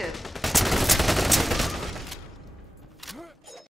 active.